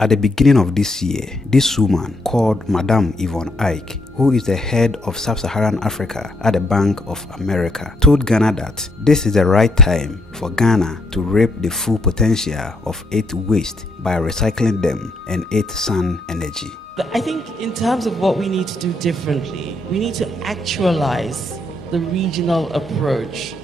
At the beginning of this year, this woman called Madame Yvonne Ike who is the head of sub-Saharan Africa at the Bank of America, told Ghana that this is the right time for Ghana to reap the full potential of its waste by recycling them and its sun energy. I think in terms of what we need to do differently, we need to actualize the regional approach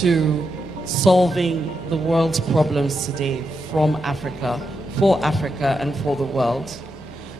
to solving the world's problems today from Africa, for Africa, and for the world.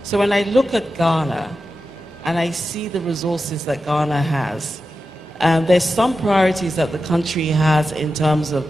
So when I look at Ghana, and I see the resources that Ghana has. And there's some priorities that the country has in terms of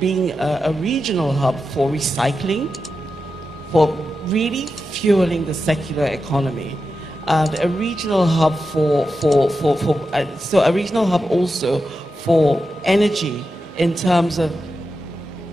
being a, a regional hub for recycling, for really fueling the circular economy. Uh, a regional hub for, for, for, for uh, so a regional hub also for energy in terms of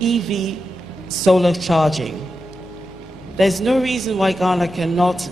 EV solar charging. There's no reason why Ghana cannot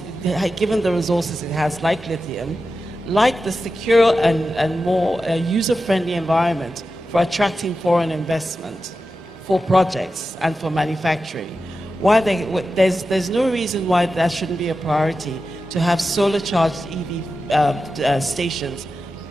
given the resources it has, like lithium, like the secure and, and more uh, user-friendly environment for attracting foreign investment for projects and for manufacturing. Why they, there's, there's no reason why that shouldn't be a priority to have solar charged EV uh, uh, stations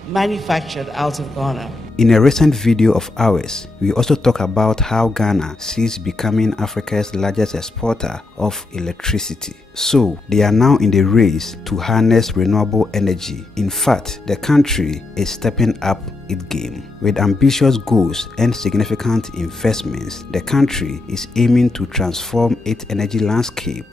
manufactured out of Ghana. In a recent video of ours, we also talk about how Ghana sees becoming Africa's largest exporter of electricity. So, they are now in the race to harness renewable energy. In fact, the country is stepping up its game. With ambitious goals and significant investments, the country is aiming to transform its energy landscape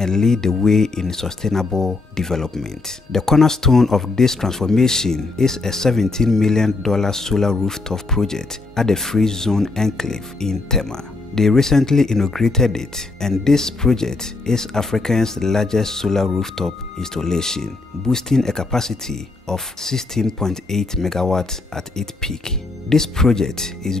and lead the way in sustainable development. The cornerstone of this transformation is a $17 million solar rooftop project at the Free Zone Enclave in Tema. They recently inaugurated it, and this project is Africa's largest solar rooftop installation, boosting a capacity of 16.8 megawatts at its peak. This project is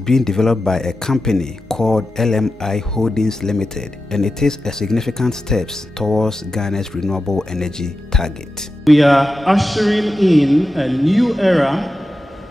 being developed by a company called LMI Holdings Limited, and it is a significant step towards Ghana's renewable energy target. We are ushering in a new era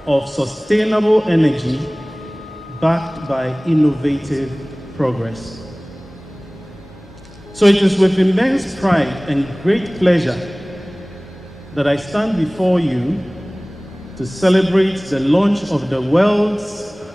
of sustainable energy backed by innovative progress. So it is with immense pride and great pleasure that I stand before you to celebrate the launch of the world's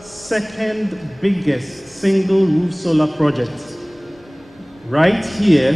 second biggest single roof solar project right here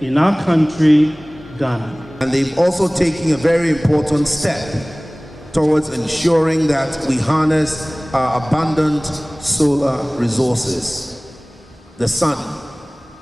in our country, Ghana. And they've also taken a very important step towards ensuring that we harness our abundant solar resources. The sun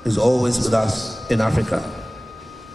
is always with us in Africa.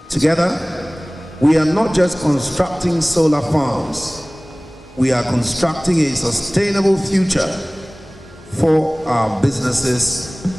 Together, we are not just constructing solar farms, we are constructing a sustainable future for our businesses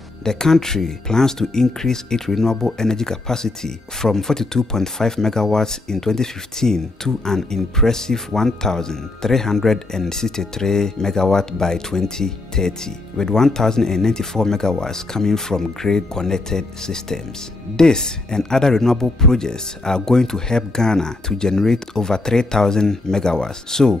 the country plans to increase its renewable energy capacity from 42.5 megawatts in 2015 to an impressive 1,363 megawatts by 2030, with 1,094 megawatts coming from grid-connected systems. This and other renewable projects are going to help Ghana to generate over 3,000 megawatts, so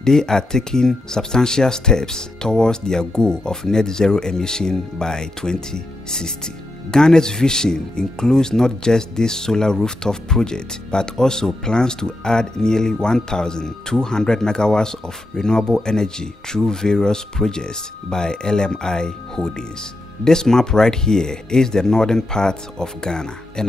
they are taking substantial steps towards their goal of net zero emission by 2030. 60. Ghana's vision includes not just this solar rooftop project, but also plans to add nearly 1,200 megawatts of renewable energy through various projects by LMI Holdings. This map right here is the northern part of Ghana and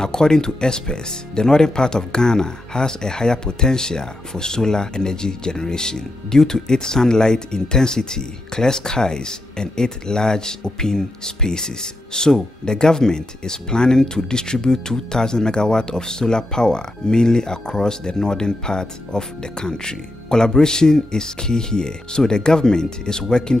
according to experts, the northern part of Ghana has a higher potential for solar energy generation due to its sunlight intensity, clear skies and its large open spaces. So, the government is planning to distribute 2000 megawatts of solar power mainly across the northern part of the country. Collaboration is key here, so the government is working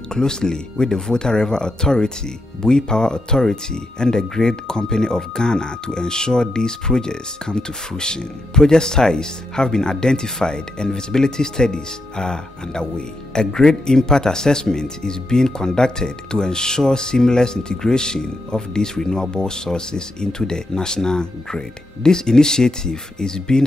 closely with the Volta River Authority, Bui Power Authority, and the Grid Company of Ghana to ensure these projects come to fruition. Project sites have been identified and visibility studies are underway. A grid impact assessment is being conducted to ensure seamless integration of these renewable sources into the national grid. This initiative is being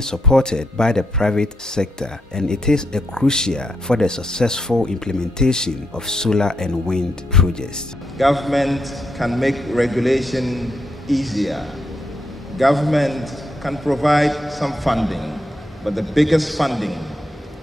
supported by the private sector and it is a crucial for the successful implementation of solar and wind projects. Government can make regulation easier. Government can provide some funding, but the biggest funding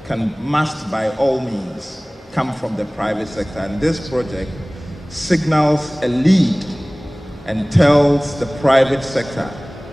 can must by all means come from the private sector. And this project signals a lead and tells the private sector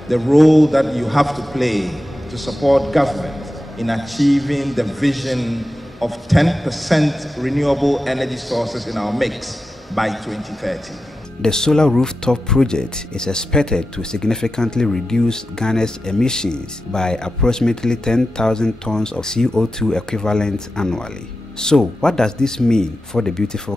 the role that you have to play to support government in achieving the vision of 10% renewable energy sources in our mix by 2030. The solar rooftop project is expected to significantly reduce Ghana's emissions by approximately 10,000 tons of CO2 equivalent annually. So, what does this mean for the beautiful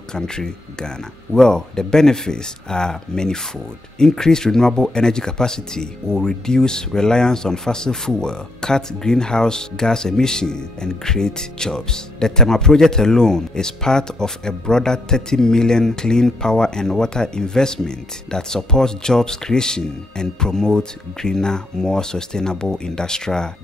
country Ghana? Well, the benefits are manifold. Increased renewable energy capacity will reduce reliance on fossil fuel, cut greenhouse gas emissions, and create jobs. The Tema project alone is part of a broader 30 million clean power and water investment that supports jobs creation and promotes greener, more sustainable industrial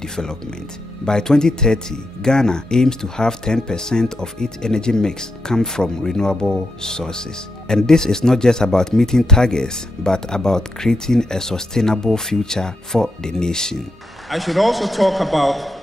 development. By 2030, Ghana aims to have 10% of its energy mix come from renewable sources. And this is not just about meeting targets, but about creating a sustainable future for the nation. I should also talk about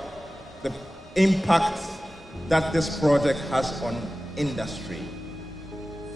the impact that this project has on industry.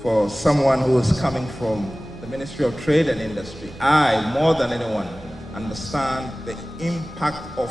For someone who is coming from the Ministry of Trade and Industry, I, more than anyone, understand the impact of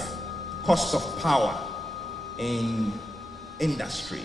cost of power in industry,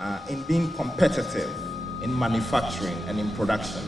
uh, in being competitive in manufacturing and in production.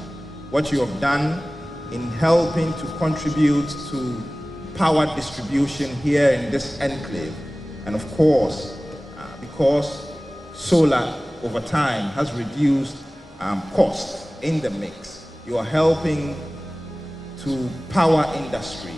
What you have done in helping to contribute to power distribution here in this enclave, and of course, uh, because solar over time has reduced um, costs in the mix, you are helping to power industry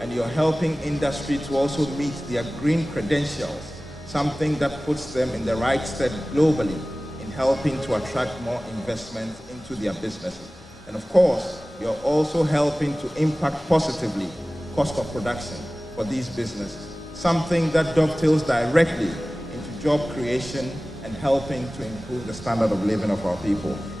and you're helping industry to also meet their green credentials, something that puts them in the right stead globally in helping to attract more investment into their businesses. And of course, you're also helping to impact positively cost of production for these businesses, something that dovetails directly into job creation and helping to improve the standard of living of our people.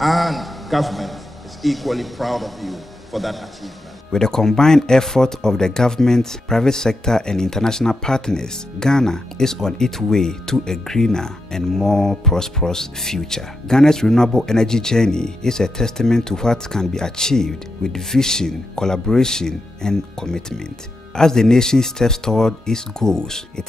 And government is equally proud of you for that achievement. With the combined effort of the government, private sector, and international partners, Ghana is on its way to a greener and more prosperous future. Ghana's renewable energy journey is a testament to what can be achieved with vision, collaboration, and commitment. As the nation steps toward its goals, it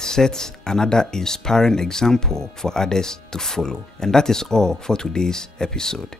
sets another inspiring example for others to follow. And that is all for today's episode.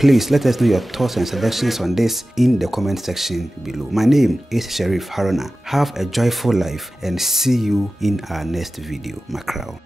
Please let us know your thoughts and suggestions on this in the comment section below. My name is Sheriff Haruna. Have a joyful life and see you in our next video. Macrao.